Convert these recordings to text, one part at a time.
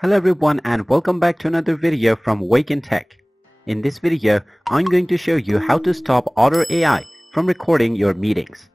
Hello everyone and welcome back to another video from Wake&Tech. In this video, I'm going to show you how to stop Otter AI from recording your meetings.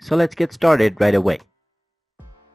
So let's get started right away.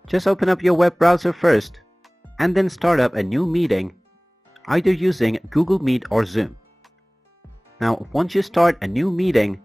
Just open up your web browser first and then start up a new meeting either using Google Meet or Zoom. Now once you start a new meeting,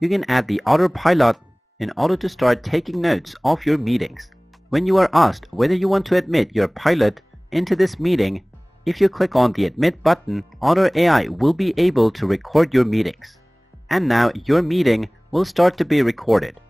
you can add the OtterPilot in order to start taking notes of your meetings. When you are asked whether you want to admit your pilot into this meeting, if you click on the admit button, Otter AI will be able to record your meetings. And now your meeting will start to be recorded.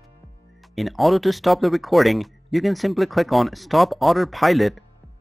In order to stop the recording, you can simply click on stop OtterPilot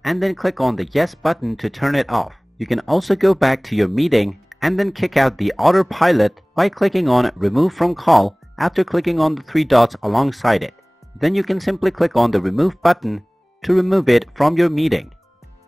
and then click on the yes button to turn it off. You can also go back to your meeting and then kick out the OtterPilot by clicking on remove from call after clicking on the three dots alongside it. Then you can simply click on the remove button to remove it from your meeting.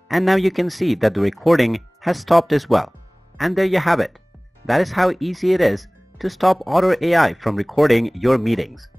And now you can see that the recording has stopped as well. And there you have it. That is how easy it is to stop Otter AI from recording your meetings.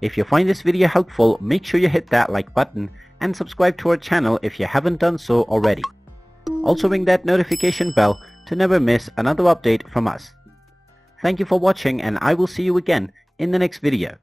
If you find this video helpful, make sure you hit that like button and subscribe to our channel if you haven't done so already. Also ring that notification bell to never miss another update from us. Thank you for watching and I will see you again in the next video.